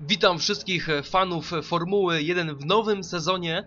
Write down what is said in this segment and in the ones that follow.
Witam wszystkich fanów Formuły 1 w nowym sezonie.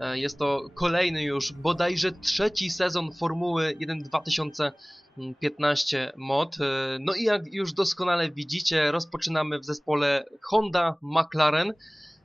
E, Jest to kolejny już bodajże trzeci sezon Formuły 1 2015 mod. E, No i jak już doskonale widzicie, rozpoczynamy w zespole Honda McLaren.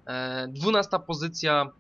E, 12 pozycja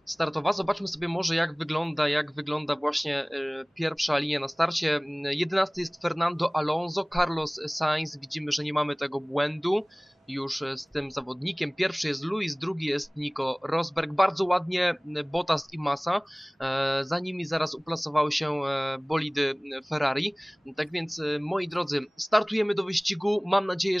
startowa. Zobaczmy sobie może jak wygląda, jak wygląda właśnie e, pierwsza linia na starcie. Mm, 11 jest Fernando Alonso, Carlos Sainz. Widzimy, że nie mamy tego błędu już e, z tym zawodnikiem. Pierwszy jest Luis, drugi jest Nico Rosberg. Bardzo ładnie m, Bottas i Massa. E, Za nimi zaraz uplasowały się e, bolidy Ferrari. Tak więc, e, moi drodzy, startujemy do wyścigu. Mam nadzieję,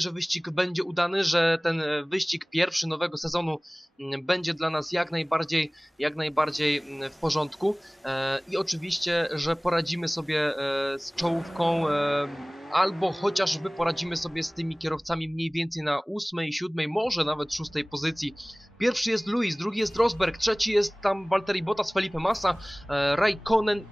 że wyścig będzie udany, że ten e, wyścig pierwszy nowego sezonu m, będzie dla nas jak najbardziej, jak najbardziej m, w porządku. E, I oczywiście, że poradzimy sobie e, z czołówką e, albo chociażby poradzimy sobie z tymi kierowcami mniej więcej na ósmej, siódmej, może nawet szóstej pozycji. Pierwszy jest Luis, drugi jest Rosberg, trzeci jest tam Valtteri Bottas, Felipe Massa, e, Raikkonen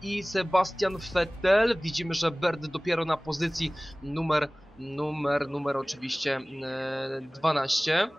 i Sebastian Vettel. Widzimy, że Bird dopiero na pozycji numer, numer, numer oczywiście e, 12.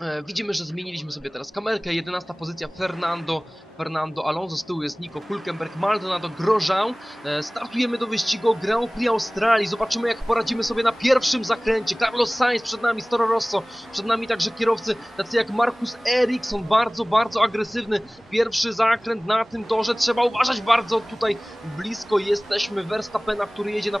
E, Widzimy, że zmieniliśmy sobie teraz kamerkę. 11 pozycja Fernando, Fernando Alonso, z tyłu jest Nico Hulkenberg, Maldonado, Grosjean. E, Startujemy do wyścigu Grand Prix Australii. Zobaczymy jak poradzimy sobie na pierwszym zakręcie. Carlos Sainz przed nami, Toro Rosso, przed nami także kierowcy tacy jak Marcus Ericsson, bardzo, bardzo agresywny. Pierwszy zakręt na tym torze, trzeba uważać bardzo tutaj blisko jesteśmy Verstappena, który jedzie na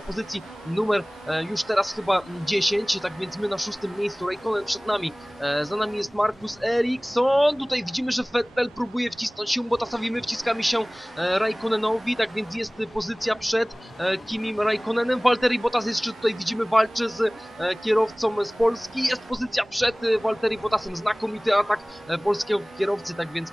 pozycji numer e, już teraz chyba 10, tak więc my na szóstym miejscu, Raikkonen przed nami, za jest Marcus Ericsson, tutaj widzimy, że Vettel próbuje wcisnąć się Bottasowi, my wciskamy się e, Raikkonenowi, tak więc jest pozycja przed e, Kimim Raikkonenem, Valtteri Bottas jeszcze tutaj widzimy walczy z e, kierowcą z Polski, jest pozycja przed Valtteri Bottasem, znakomity atak polskiego kierowcy, tak więc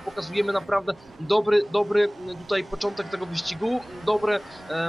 pokazujemy naprawdę dobry, dobry tutaj początek tego wyścigu, dobre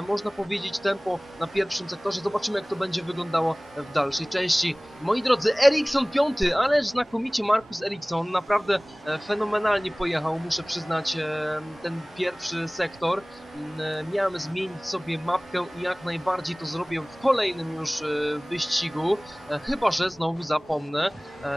można powiedzieć tempo na pierwszym sektorze, zobaczymy jak to będzie wyglądało w dalszej części. Moi drodzy, Ericsson piąty, ale znakomicie Marcus Ericsson, naprawdę e, fenomenalnie pojechał, muszę przyznać, e, ten pierwszy sektor. Mm, e, Miałem zmienić sobie mapkę i jak najbardziej to zrobię w kolejnym już wyścigu, chyba że znowu zapomnę,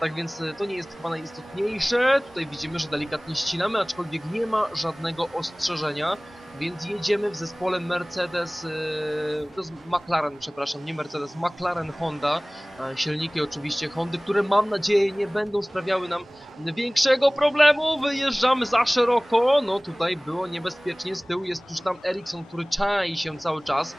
tak więc to nie jest chyba najistotniejsze. Tutaj widzimy, że delikatnie ścinamy, aczkolwiek nie ma żadnego ostrzeżenia. Więc jedziemy w zespole Mercedes, yy, to jest McLaren, przepraszam, nie Mercedes, McLaren Honda. E, Silniki oczywiście Hondy, które mam nadzieję nie będą sprawiały nam większego problemu. Wyjeżdżamy za szeroko, no tutaj było niebezpiecznie, z tyłu jest już tam Ericsson, który czai się cały czas.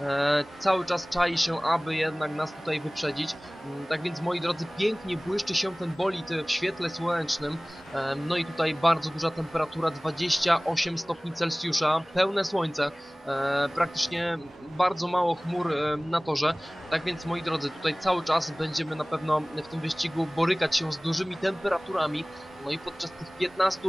E, cały czas czai się, aby jednak nas tutaj wyprzedzić. Mm, Tak więc moi drodzy, pięknie błyszczy się ten bolid w świetle słonecznym. E, No i tutaj bardzo duża temperatura, 28 stopni Celsjusza, pełne słońce, e, praktycznie bardzo mało chmur e, na torze. Tak więc moi drodzy, tutaj cały czas będziemy na pewno w tym wyścigu borykać się z dużymi temperaturami. No i podczas tych 15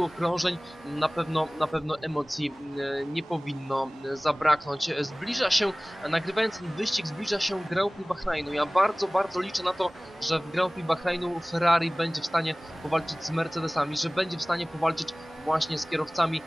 okrążeń na pewno, na pewno emocji e, nie powinno zabraknąć. Zbliża się, nagrywając ten wyścig, zbliża się Grand Prix Bahrainu. Ja bardzo, bardzo liczę na to, że w Grand Prix Bahrainu Ferrari będzie w stanie powalczyć z Mercedesami, że będzie w stanie powalczyć właśnie z kierowcami,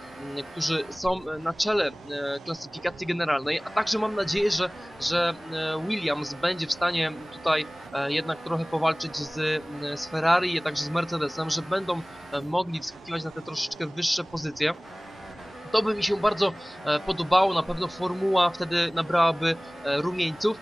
którzy są na czele e, klasyfikacji generalnej, a także mam nadzieję, że, że e, Williams będzie w stanie tutaj e, jednak trochę powalczyć z, z Ferrari, a także z Mercedesem, że będą mogli wskakiwać na te troszeczkę wyższe pozycje. To by mi się bardzo podobało, na pewno formuła wtedy nabrałaby rumieńców.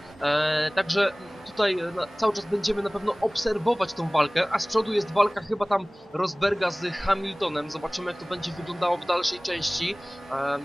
Także tutaj cały czas będziemy na pewno obserwować tą walkę, a z przodu jest walka chyba tam Rosberga z Hamiltonem. Zobaczymy jak to będzie wyglądało w dalszej części.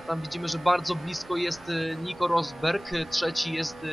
Tam widzimy, że bardzo blisko jest e, Nico Rosberg, trzeci jest, e,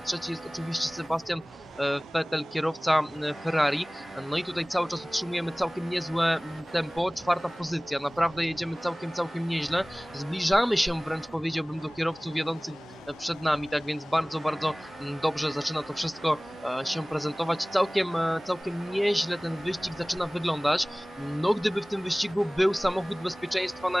trzeci jest oczywiście Sebastian e, Vettel, kierowca e, Ferrari. No i tutaj cały czas utrzymujemy całkiem niezłe tempo, czwarta pozycja, naprawdę jedziemy całkiem, całkiem nieźle. Zbliżamy się wręcz powiedziałbym do kierowców jadących przed nami, tak więc bardzo, bardzo mm, dobrze zaczyna to wszystko e, się prezentować. Całkiem, e, całkiem nieźle ten wyścig zaczyna wyglądać. No gdyby w tym wyścigu był samochód bezpieczeństwa na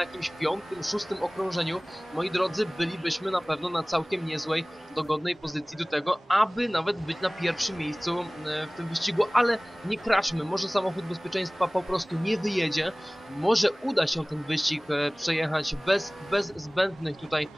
jakimś piątym, szóstym okrążeniu, moi drodzy, bylibyśmy na pewno na całkiem niezłej, dogodnej pozycji do tego, aby nawet być na pierwszym miejscu e, w tym wyścigu, ale nie kraszmy, może samochód bezpieczeństwa po prostu nie wyjedzie, może uda się ten wyścig przejechać bez, bez zbędnych tutaj,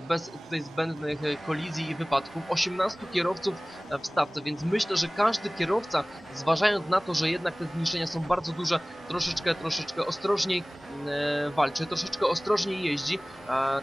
bez tutaj zbędnych e, kolizji i wypadków, 18 kierowców e, w stawce, więc myślę, że każdy kierowca, zważając na to, że jednak te zniszczenia są bardzo duże, troszeczkę, troszeczkę ostrożniej e, walczy, troszeczkę ostrożniej jeździ.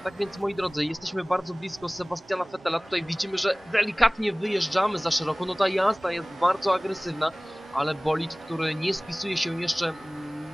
Tak więc, moi drodzy, jesteśmy bardzo blisko Sebastiana Vettela. Tutaj widzimy, że delikatnie wyjeżdżamy za szeroko. No ta jazda jest bardzo agresywna, ale bolid, który nie spisuje się jeszcze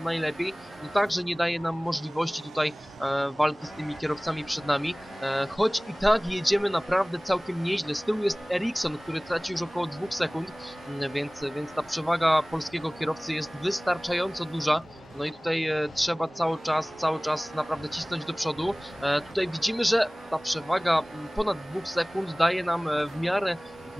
najlepiej, no także nie daje nam możliwości tutaj e, walki z tymi kierowcami przed nami. E, choć i tak jedziemy naprawdę całkiem nieźle. Z tyłu jest Ericsson, który traci już około 2 sekund, mm, więc, więc ta przewaga polskiego kierowcy jest wystarczająco duża. No i tutaj e, trzeba cały czas, cały czas naprawdę cisnąć do przodu. E, tutaj widzimy, że ta przewaga m, ponad 2 sekund daje nam e, w miarę w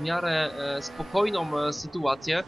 miarę e, spokojną e, sytuację.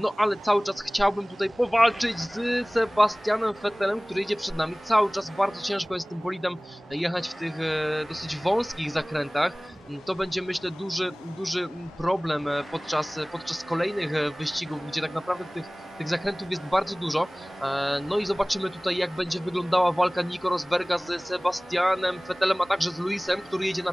No ale cały czas chciałbym tutaj powalczyć z Sebastianem Vettelem, który idzie przed nami. Cały czas bardzo ciężko jest tym bolidem jechać w tych e, dosyć wąskich zakrętach. To będzie myślę duży, duży problem podczas, podczas kolejnych wyścigów, gdzie tak naprawdę tych, tych zakrętów jest bardzo dużo. E, No i zobaczymy tutaj jak będzie wyglądała walka Nico Rosberga z Sebastianem Vettelem, a także z Luisem, który jedzie na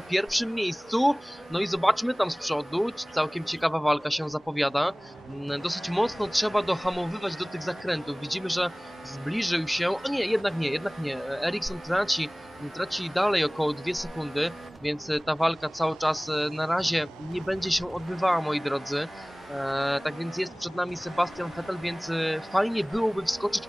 pierwszym miejscu. No i zobaczmy tam z przodu, całkiem ciekawa walka się zapowiada. Mm, Dosyć mocno trzeba dohamowywać do tych zakrętów. Widzimy, że zbliżył się... O nie, jednak nie, jednak nie. Ericsson traci, traci dalej około 2 sekundy, więc ta walka cały czas e, na razie nie będzie się odbywała, moi drodzy. E, tak więc jest przed nami Sebastian Vettel, więc e, fajnie byłoby wskoczyć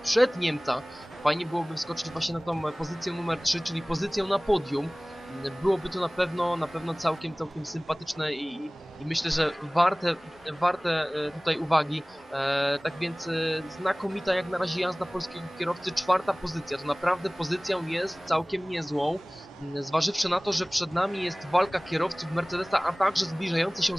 przed Niemca. Fajnie byłoby wskoczyć właśnie na tą pozycję numer 3, czyli pozycję na podium. Mm, Byłoby to na pewno, na pewno całkiem, całkiem sympatyczne i, i myślę, że warte, warte e, tutaj uwagi. E, tak więc e, znakomita jak na razie jazda polskiego kierowcy, czwarta pozycja. To naprawdę pozycją jest całkiem niezłą. Mm, Zważywszy na to, że przed nami jest walka kierowców Mercedesa, a także zbliżający się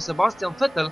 Sebastian Vettel,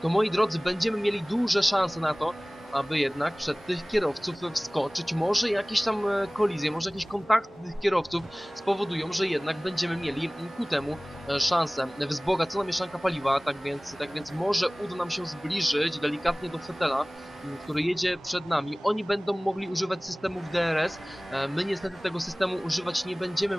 to moi drodzy, będziemy mieli duże szanse na to, aby jednak przed tych kierowców wskoczyć. Może jakieś tam e, kolizje, może jakieś kontakty tych kierowców spowodują, że jednak będziemy mieli ku temu e, szansę. Wzbogacona mieszanka paliwa, tak więc, tak więc może uda nam się zbliżyć delikatnie do Fetela, m, który jedzie przed nami. Oni będą mogli używać systemów DRS, e, my niestety tego systemu używać nie będziemy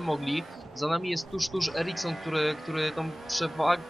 mogli. Za nami jest tuż, tuż Ericsson, który, który tą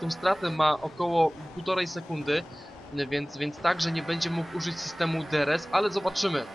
tą stratę ma około 1,5 sekundy więc, więc także nie będzie mógł użyć systemu DRS, ale zobaczymy.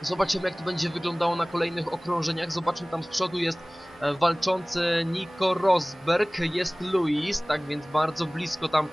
Zobaczymy jak to będzie wyglądało na kolejnych okrążeniach. Zobaczmy tam z przodu jest e, walczący Nico Rosberg, jest Luis, tak więc bardzo blisko tam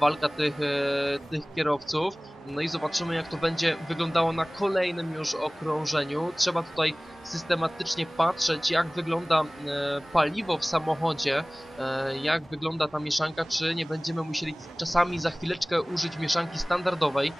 walka tych, e, tych kierowców. No i zobaczymy jak to będzie wyglądało na kolejnym już okrążeniu. Trzeba tutaj systematycznie patrzeć jak wygląda e, paliwo w samochodzie, e, jak wygląda ta mieszanka, czy nie będziemy musieli czasami za chwileczkę użyć mieszanki standardowej.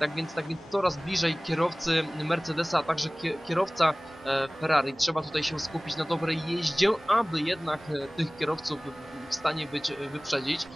Tak więc, tak więc coraz bliżej kierowcy Mercedesa, a także kie- kierowca e, Ferrari. Trzeba tutaj się skupić na dobrej jeździe, aby jednak e, tych kierowców w stanie być e, wyprzedzić.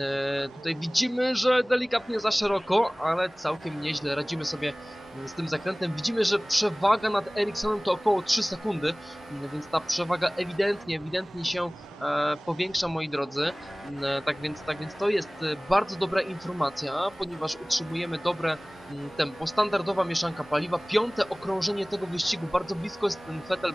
E, Tutaj widzimy, że delikatnie za szeroko, ale całkiem nieźle radzimy sobie z tym zakrętem. Widzimy, że przewaga nad Ericssonem to około 3 sekundy, mm, więc ta przewaga ewidentnie, ewidentnie się e, powiększa, moi drodzy. Mm, Tak więc, tak więc to jest e, bardzo dobra informacja, ponieważ utrzymujemy dobre mm, tempo. Standardowa mieszanka paliwa, piąte okrążenie tego wyścigu, bardzo blisko jest ten Vettel,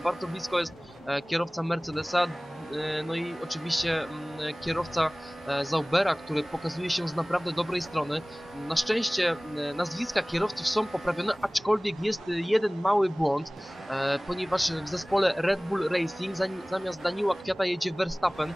bardzo blisko jest e, kierowca Mercedesa, e, no i oczywiście mm, kierowca e, Zaubera, który pokazuje się z naprawdę dobrej strony. Na szczęście e, nazwiska kierowców są poprawione, aczkolwiek jest e, jeden mały błąd, e, ponieważ w zespole Red Bull Racing zani- zamiast Daniła Kwiata jedzie Verstappen,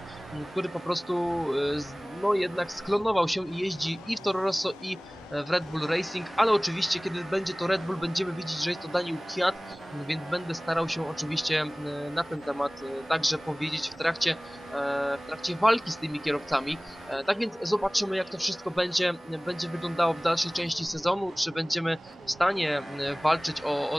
który po prostu e, no jednak sklonował się i jeździ i w Toro Rosso i w Red Bull Racing, ale oczywiście kiedy będzie to Red Bull będziemy widzieć, że jest to Daniel Kwiat, więc będę starał się oczywiście e, na ten temat e, także powiedzieć w trakcie, e, w trakcie walki z tymi kierowcami. Tak więc zobaczymy jak to wszystko będzie, będzie wyglądało w dalszej części sezonu, czy będziemy w stanie walczyć o, o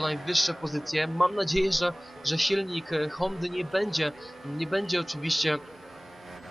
najwyższe pozycje. Mam nadzieję, że, że silnik Hondy nie będzie, nie będzie oczywiście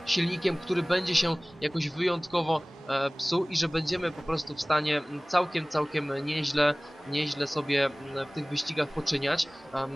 silnikiem, który będzie się jakoś wyjątkowo e, psuł i że będziemy po prostu w stanie całkiem, całkiem nieźle, nieźle sobie w tych wyścigach poczyniać. E,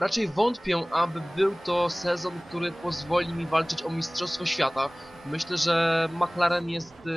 Raczej wątpię, aby był to sezon, który pozwoli mi walczyć o Mistrzostwo Świata. Myślę, że McLaren jest e,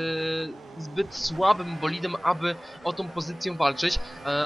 zbyt słabym bolidem, aby o tą pozycję walczyć,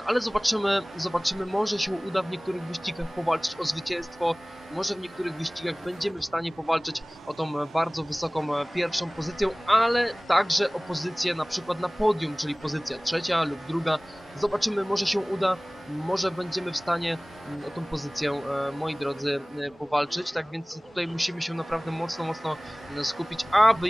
ale zobaczymy, zobaczymy, może się uda w niektórych wyścigach powalczyć o zwycięstwo, może w niektórych wyścigach będziemy w stanie powalczyć o tą bardzo wysoką pierwszą pozycję, ale także o pozycję na przykład na podium, czyli pozycja trzecia lub druga. Zobaczymy, może się uda, może będziemy w stanie mm, o tą pozycję, e, moi drodzy, e, powalczyć, tak więc tutaj musimy się naprawdę mocno, mocno e, skupić, aby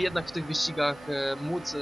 jednak w tych wyścigach e, móc,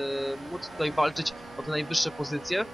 móc tutaj walczyć o te najwyższe pozycje.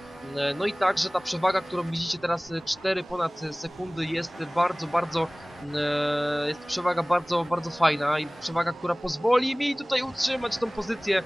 No i także ta przewaga, którą widzicie teraz, e, 4 ponad sekundy jest bardzo, bardzo e, jest przewaga bardzo, bardzo fajna i przewaga, która pozwoli mi tutaj utrzymać tą pozycję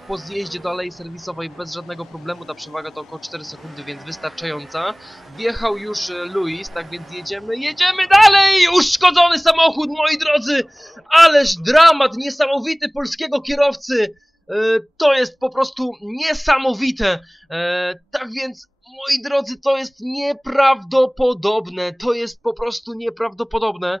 po zjeździe do alei serwisowej bez żadnego problemu. Ta przewaga to około 4 sekundy, więc wystarczająca. Wjechał już e, Luis, tak więc jedziemy, jedziemy dalej! Uszkodzony samochód, moi drodzy! Ależ dramat niesamowity polskiego kierowcy! E, to jest po prostu niesamowite! E, tak więc Moi drodzy, to jest nieprawdopodobne. To jest po prostu nieprawdopodobne.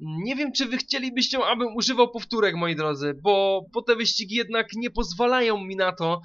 Nie wiem, czy wy chcielibyście, abym używał powtórek, moi drodzy, bo, bo te wyścigi jednak nie pozwalają mi na to,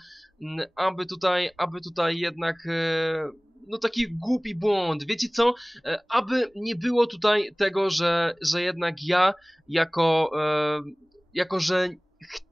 aby tutaj, aby tutaj jednak... E, no taki głupi błąd, wiecie co? Aby nie było tutaj tego, że, że jednak ja jako, jako że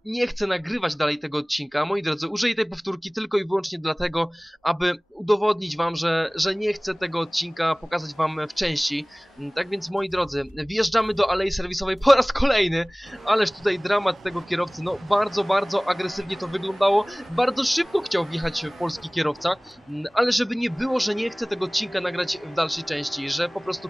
nie chcę nagrywać dalej tego odcinka. Moi drodzy, użyję tej powtórki tylko i wyłącznie dlatego, aby udowodnić wam, że, że nie chcę tego odcinka pokazać wam w części. Mm, Tak więc, moi drodzy, wjeżdżamy do alei serwisowej po raz kolejny, ależ tutaj dramat tego kierowcy, no bardzo, bardzo agresywnie to wyglądało. Bardzo szybko chciał wjechać polski kierowca, mm, ale żeby nie było, że nie chcę tego odcinka nagrać w dalszej części, że po prostu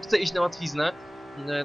chcę iść na łatwiznę,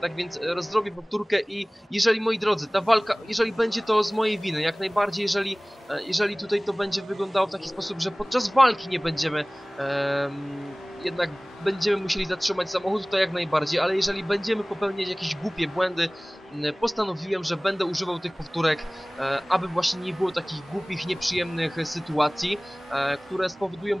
Tak więc e, rozdrobię powtórkę i jeżeli, moi drodzy, ta walka, jeżeli będzie to z mojej winy, jak najbardziej, jeżeli, e, jeżeli tutaj to będzie wyglądało w taki sposób, że podczas walki nie będziemy em, jednak będziemy musieli zatrzymać samochód, to jak najbardziej, ale jeżeli będziemy popełniać jakieś głupie błędy, m, postanowiłem, że będę używał tych powtórek, e, aby właśnie nie było takich głupich, nieprzyjemnych sytuacji, e, które spowodują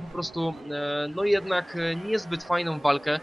po prostu, e, no jednak niezbyt fajną walkę.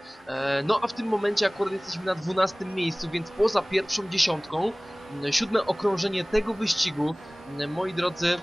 No a w tym momencie akurat jesteśmy na 12 miejscu, więc poza pierwszą dziesiątką, m, siódme okrążenie tego wyścigu, m, moi drodzy,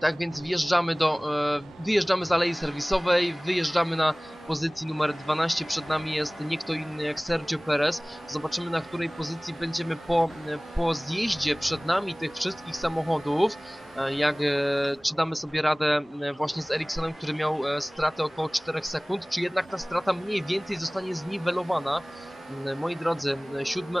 tak więc wjeżdżamy do, e, wyjeżdżamy z alei serwisowej, wyjeżdżamy na pozycji numer 12, przed nami jest nie kto inny jak Sergio Perez. Zobaczymy na której pozycji będziemy po, po zjeździe przed nami tych wszystkich samochodów, e, jak e, czy damy sobie radę właśnie z Ericssonem, który miał stratę około 4 sekund, czy jednak ta strata mniej więcej zostanie zniwelowana. Mm, Moi drodzy, m, siódme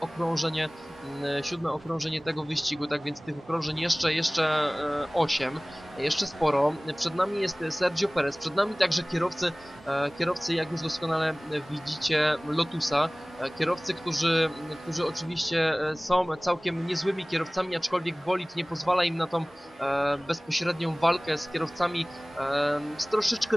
okrążenie, m, siódme okrążenie tego wyścigu, tak więc tych okrążeń jeszcze, jeszcze 8, jeszcze sporo. Przed nami jest Sergio Perez, przed nami także kierowcy, e, kierowcy jak już doskonale widzicie Lotusa, e, kierowcy, którzy, którzy oczywiście e, są całkiem niezłymi kierowcami, aczkolwiek bolid nie pozwala im na tą e, bezpośrednią walkę z kierowcami e, z troszeczkę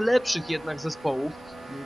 lepszych jednak zespołów.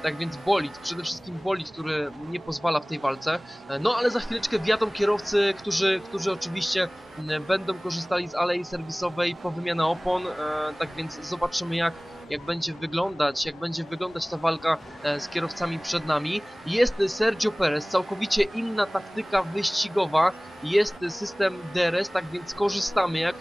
Tak więc bolid, przede wszystkim bolid, który nie pozwala w tej walce. No ale za chwileczkę wjadą kierowcy, którzy, którzy oczywiście m, będą korzystali z alei serwisowej po wymianę opon. E, Tak więc zobaczymy jak, jak będzie wyglądać, jak będzie wyglądać ta walka e, z kierowcami przed nami. Jest Sergio Perez, całkowicie inna taktyka wyścigowa. Jest system DRS, tak więc korzystamy jak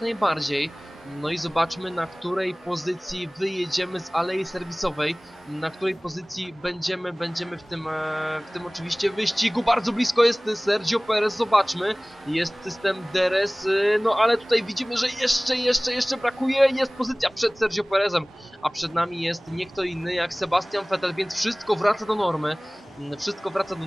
najbardziej. No i zobaczmy na której pozycji wyjedziemy z alei serwisowej, na której pozycji będziemy, będziemy w tym, e, w tym oczywiście wyścigu. Bardzo blisko jest Sergio Perez, zobaczmy. Jest system DRS, y, no ale tutaj widzimy, że jeszcze, jeszcze, jeszcze brakuje. Jest pozycja przed Sergio Perezem, a przed nami jest nie kto inny jak Sebastian Vettel, więc wszystko wraca do normy. Mm, Wszystko wraca do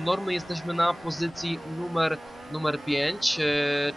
normy, jesteśmy na pozycji numer numer 5, e,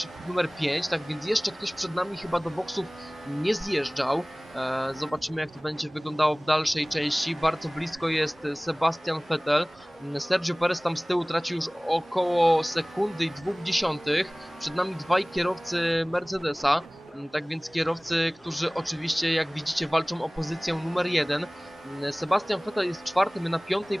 numer 5, tak więc jeszcze ktoś przed nami chyba do boksów nie zjeżdżał. E, zobaczymy jak to będzie wyglądało w dalszej części. Bardzo blisko jest Sebastian Vettel. Mm, Sergio Perez tam z tyłu traci już około sekundy i dwóch dziesiątych. Przed nami dwaj kierowcy Mercedesa. Mm, Tak więc kierowcy, którzy oczywiście jak widzicie walczą o pozycję numer 1. Mm, Sebastian Vettel jest czwarty, my na piątej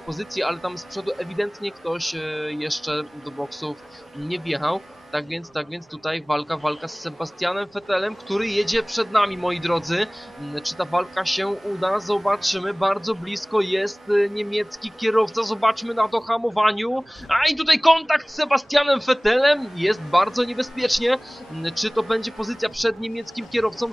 pozycji, ale tam z przodu ewidentnie ktoś e, jeszcze do boksów nie wjechał. Tak więc, tak więc tutaj walka, walka z Sebastianem Vettelem, który jedzie przed nami, moi drodzy. Mm, Czy ta walka się uda? Zobaczymy. Bardzo blisko jest y, niemiecki kierowca. Zobaczmy na dohamowaniu. A i tutaj kontakt z Sebastianem Vettelem. Jest bardzo niebezpiecznie. Mm, Czy to będzie pozycja przed niemieckim kierowcą?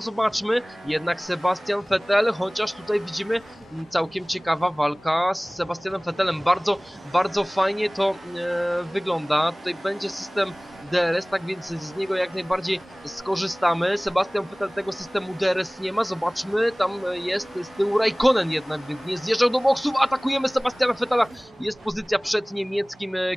Zobaczmy. Jednak Sebastian Vettel, chociaż tutaj widzimy mm, całkiem ciekawa walka z Sebastianem Vettelem. Bardzo, bardzo fajnie to e, wygląda. Tutaj będzie system DRS, tak więc z niego jak najbardziej skorzystamy. Sebastian Vettel tego systemu DRS nie ma, zobaczmy, tam jest z tyłu Raikkonen jednak, więc nie zjeżdżał do boksów, atakujemy Sebastiana Vettela, jest pozycja przed niemieckim e,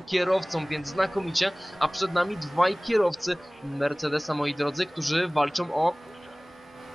kierowcą, więc znakomicie, a przed nami dwaj kierowcy Mercedesa, moi drodzy, którzy walczą o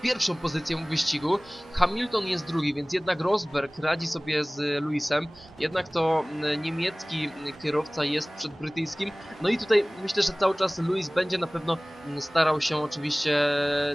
pierwszą pozycję w wyścigu. Hamilton jest drugi, więc jednak Rosberg radzi sobie z Luisem. Jednak to mm, niemiecki kierowca jest przed brytyjskim. No i tutaj myślę, że cały czas Luis będzie na pewno mm, starał się oczywiście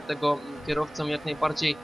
tego kierowcę jak najbardziej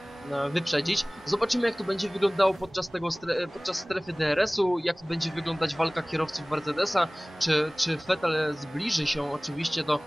wyprzedzić. Zobaczymy jak to będzie wyglądało podczas tego stre podczas strefy DRS-u, jak będzie wyglądać walka kierowców Mercedesa, czy, czy Vettel zbliży się oczywiście do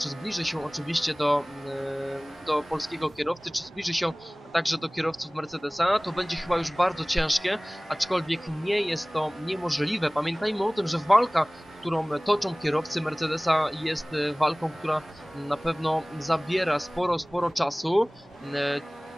czy zbliży się oczywiście do, e, do polskiego kierowcy, czy zbliży się także do kierowców Mercedesa, to będzie chyba już bardzo ciężkie, aczkolwiek nie jest to niemożliwe. Pamiętajmy o tym, że walka, którą toczą kierowcy Mercedesa jest e, walką, która na pewno zabiera sporo, sporo czasu.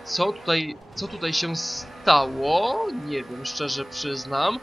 Co tutaj, co tutaj się stało? Nie wiem, szczerze przyznam.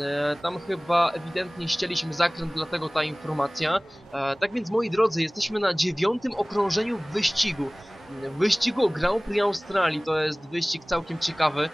E, Tam chyba ewidentnie ścieliśmy zakręt, dlatego ta informacja. E, Tak więc moi drodzy, jesteśmy na dziewiątym okrążeniu wyścigu. Wyścigu Grand Prix Australii to jest wyścig całkiem ciekawy.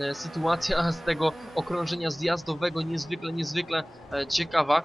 E, Sytuacja z tego okrążenia zjazdowego niezwykle, niezwykle ciekawa.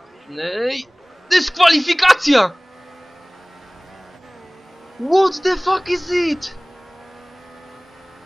Dyskwalifikacja! What the fuck is it?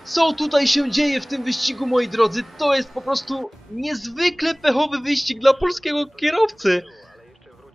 Co tutaj się dzieje w tym wyścigu, moi drodzy? To jest po prostu niezwykle pechowy wyścig dla polskiego kierowcy.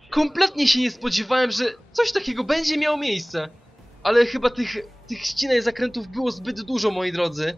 Kompletnie się nie spodziewałem, że coś takiego będzie miało miejsce. Ale chyba tych, tych ścinek zakrętów było zbyt dużo, moi drodzy.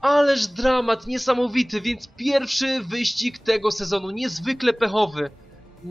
Ależ dramat, niesamowity, więc pierwszy wyścig tego sezonu, niezwykle pechowy.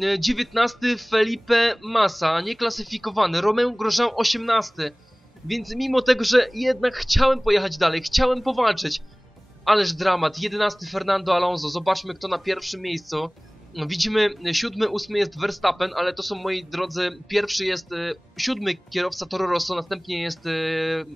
E, 19 Felipe Massa, nieklasyfikowany, Romeo Grosjean 18. Więc mimo tego, że jednak chciałem pojechać dalej, chciałem powalczyć. Ależ dramat, 11 Fernando Alonso, zobaczmy kto na pierwszym miejscu. Widzimy, siódmy, ósmy jest Verstappen, ale to są moi drodzy, pierwszy jest e, siódmy kierowca Toro Rosso, następnie jest e,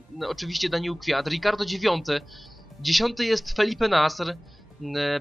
no, oczywiście Daniel Kwiat, Ricardo dziewiąty, dziesiąty jest Felipe Nasr, e,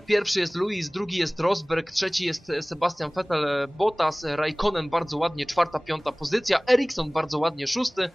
pierwszy jest Luis, drugi jest Rosberg, trzeci jest Sebastian Vettel, Bottas, Raikkonen bardzo ładnie, czwarta, piąta pozycja, Ericsson bardzo ładnie, szósty,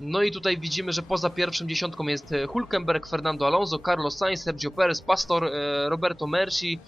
no i tutaj widzimy, że poza pierwszym dziesiątką jest e, Hulkenberg, Fernando Alonso, Carlos Sainz, Sergio Perez, Pastor, e, Roberto Merci,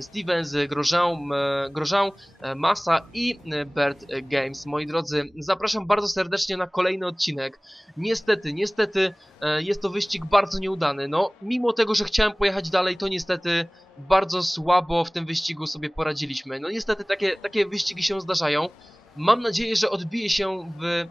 Stevens, Grosjean, e, Grosjean, Massa i Bert Games. Moi drodzy, zapraszam bardzo serdecznie na kolejny odcinek. Niestety, niestety jest to wyścig bardzo nieudany. No, mimo tego, że chciałem pojechać dalej, to niestety bardzo słabo w tym wyścigu sobie poradziliśmy. No niestety takie, takie wyścigi się zdarzają. Mam nadzieję, że odbije się w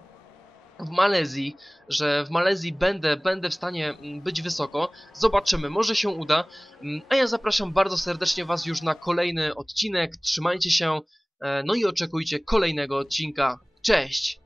w Malezji, że w Malezji będę, będę w stanie mm, być wysoko. Zobaczymy, może się uda. Mm, A ja zapraszam bardzo serdecznie Was już na kolejny odcinek. Trzymajcie się, e, no i oczekujcie kolejnego odcinka. Cześć!